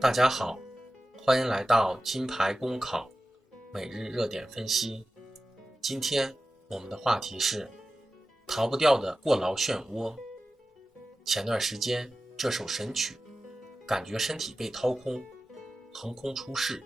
大家好，欢迎来到金牌公考每日热点分析。今天我们的话题是逃不掉的过劳漩涡。前段时间这首神曲，感觉身体被掏空，横空出世，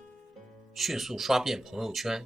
迅速刷遍朋友圈。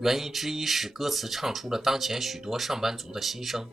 原因之一是歌词唱出了当前许多上班族的心声：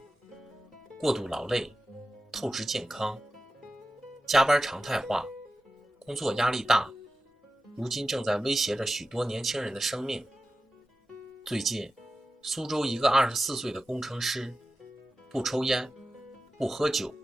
过度劳累，透支健康，加班常态化。工作压力大，如今正在威胁着许多年轻人的生命。最近，苏州一个二十四岁的工程师，不抽烟，不喝酒，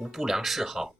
无不良嗜好，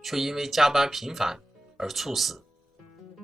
却因为加班频繁而猝死。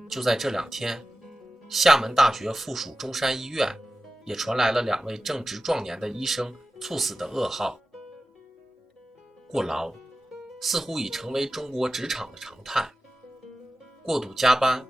就在这两天，厦门大学附属中山医院也传来了两位正值壮年的医生猝死的噩耗。过劳，似乎已成为中国职场的常态。过度加班，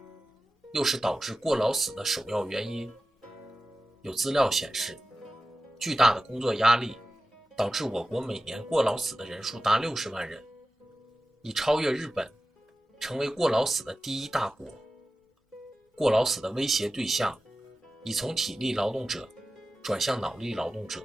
又是导致过劳死的首要原因。有资料显示，巨大的工作压力导致我国每年过劳死的人数达六十万人，已超越日本，成为过劳死的第一大国。过劳死的威胁对象已从体力劳动者转向脑力劳动者，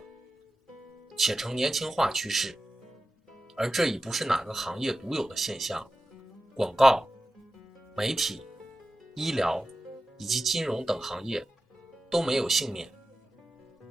且呈年轻化趋势。而这已不是哪个行业独有的现象，广告。媒体、医疗以及金融等行业都没有幸免。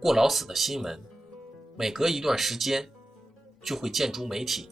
过劳死的新闻，每隔一段时间就会见诸媒体。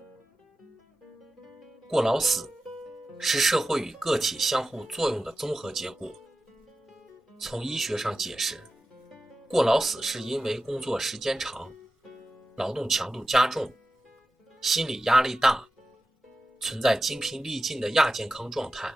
过劳死是社会与个体相互作用的综合结果。从医学上解释，过劳死是因为工作时间长、劳动强度加重、心理压力大，存在精疲力尽的亚健康状态。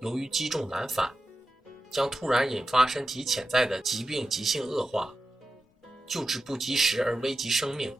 由于积重难返，将突然引发身体潜在的疾病急性恶化，救治不及时而危及生命，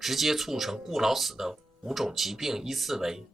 直接促成过劳死的五种疾病依次为：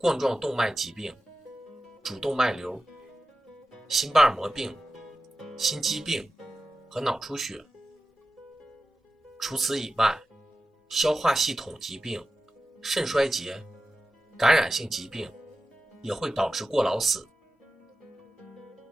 冠状动脉疾病、主动脉瘤、心瓣膜病、心肌病和脑出血。除此以外，消化系统疾病、肾衰竭、感染性疾病。也会导致过劳死。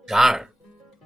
然而，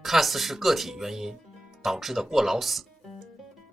看似是个体原因导致的过劳死，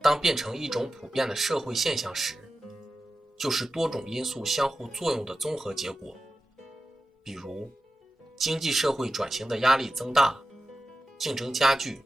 当变成一种普遍的社会现象时，就是多种因素相互作用的综合结果。比如，经济社会转型的压力增大、竞争加剧、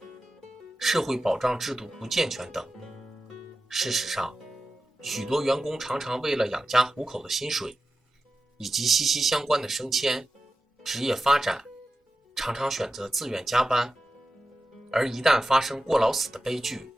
社会保障制度不健全等。事实上，许多员工常常为了养家糊口的薪水。以及息息相关的升迁、职业发展，常常选择自愿加班。而一旦发生过劳死的悲剧，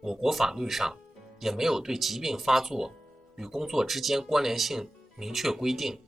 我国法律上也没有对疾病发作与工作之间关联性明确规定，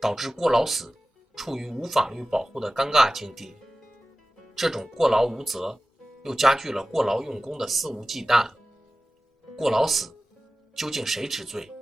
导致过劳死处于无法律保护的尴尬境地。这种过劳无责，又加剧了过劳用工的肆无忌惮。过劳死究竟谁知罪？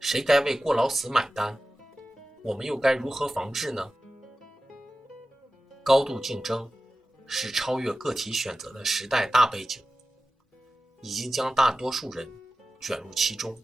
谁该为过劳死买单？我们又该如何防治呢？高度竞争是超越个体选择的时代大背景，已经将大多数人卷入其中。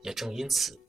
也正因此，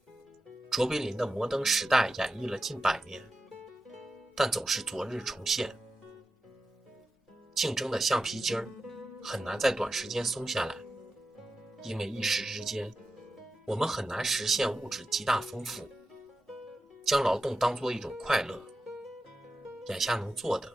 卓别林的《摩登时代》演绎了近百年，但总是昨日重现。竞争的橡皮筋儿很难在短时间松下来，因为一时之间。我们很难实现物质极大丰富，将劳动当做一种快乐。眼下能做的，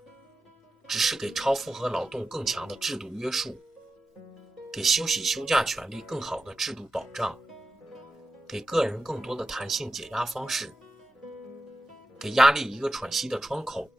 只是给超负荷劳动更强的制度约束，给休息休假权利更好的制度保障，给个人更多的弹性解压方式，给压力一个喘息的窗口，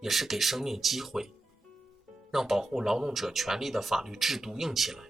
也是给生命机会，让保护劳动者权利的法律制度硬起来。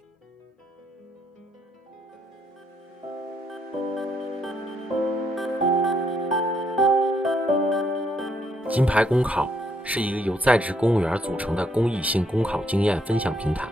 金牌公考是一个由在职公务员组成的公益性公考经验分享平台。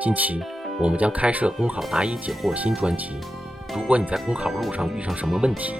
近期，我们将开设公考答疑解惑新专辑。如果你在公考路上遇上什么问题，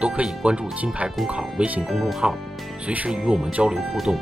都可以关注金牌公考微信公众号，随时与我们交流互动。